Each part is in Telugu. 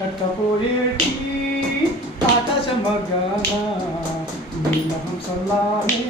కట్టపోయేటి ఆకాశ మగాన నీలహంసల్లానే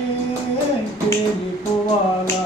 తేలిపోవాలా?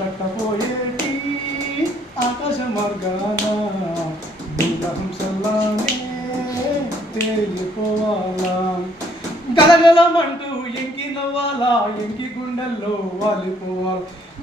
కట్టపోయేటి ఆకాశ మార్గాన నీలహంసల్లానే తేలిపోవాలా? గలగలమంటూ నవ్వాలా ఎంకి గుండెల్లో వాలిపోవాలా.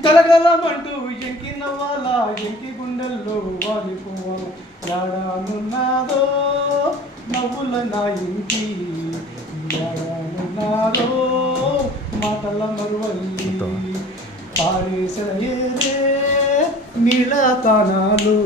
గలగలమంటూ ఎంకి నవ్వాలా ఎంకి గుండెల్లో వాలిపోవాలా. యాడానున్నాదో నవ్వుల నా ఇంటి. యాడానున్నాదో మాటల మరువల్లి. పారేసలే నీళ్ళ తానాలు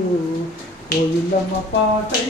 కోయిలమ్మ పాటై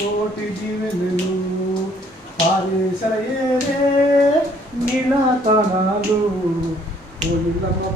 కోటి జీవెలు పారేసలే నీళ్ళ తానాలు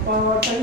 పాటై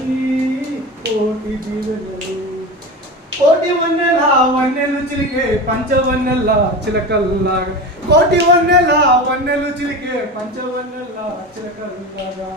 కోటి జీవెలు కోటి వన్నెల వన్నెలు చిలికే పంచవన్నెల చిలకల్లాగా కోటి వన్నెల వన్నెలు చిలికే పంచవన్నెల చిలకల్లాగా.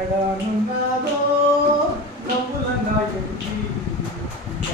ఎడానున్నాదో నవ్వుల నాయకి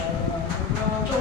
ఎడానున్నాదో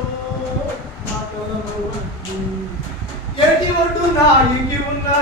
మాటలలో వడ్డీ. ఏటి ఒడ్డు నా ఎంగి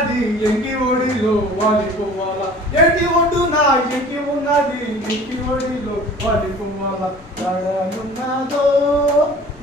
ఉన్నది ఎంగి ఒడిలో వాలిపోవాలా ఏటి ఒడ్డు నా ఎంగి ఉన్నది ఎంగి ఒడిలో వాలిపోవాలా ఎడానున్నాదో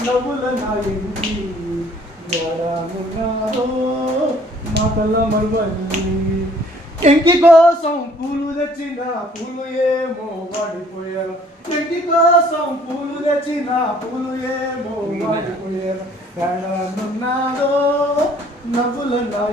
నవ్వుల నా ఎంగి ఎడానున్నాదో మాటల మరువల్లి ఎంకి కోసం పూలు తెచ్చిన పూలు ఏమో వాడిపోయారు. ఎంకి కోసం పూలు తెచ్చిన పూలు ఏమో వాడిపోయారు. ఏడానున్నాదో నవ్వుల నా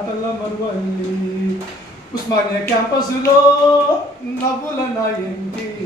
మాటల మరువల్లి ఉస్మానియా క్యాంపస్లో నవ్వుల నా ఇంటి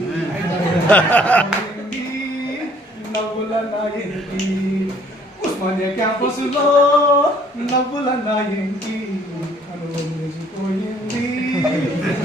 నవ్వుల నా ఇంటి ఉస్మానియా క్యాంపస్లో నవ్వుల నా ఇంటి అనుభవించిపోయింది.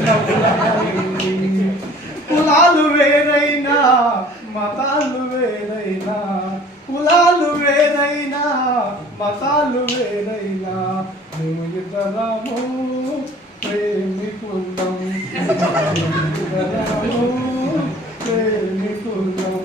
నవ్వుల నా ఇంటి కులాలు వేరైనా మతాలు వేరైనా. కులాలు వేరైనా మతాలు వేరైనా. మేము ఇద్దరము ప్రేమికులం ఇద్దరము ప్రేమికులం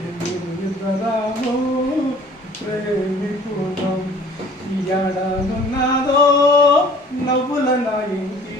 మేము ఇద్దరము ప్రేమికులం ఎడానున్నాదో నవ్వుల నా ఇంటి.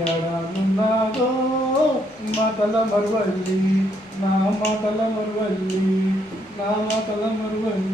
ఎడనున్నాదో మాటల మరువల్లి. నా మాటల మరువల్లి. నా మాటల మరువల్లి.